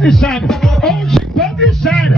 publicized. Oh, she publicized.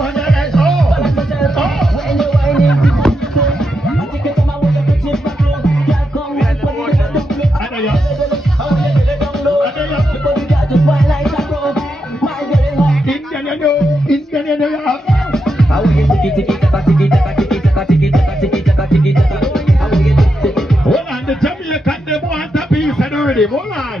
Hold on, the Jamaican, they want a piece, I don't really, hold on.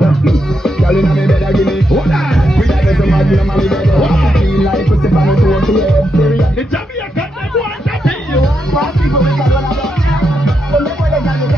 Hold on.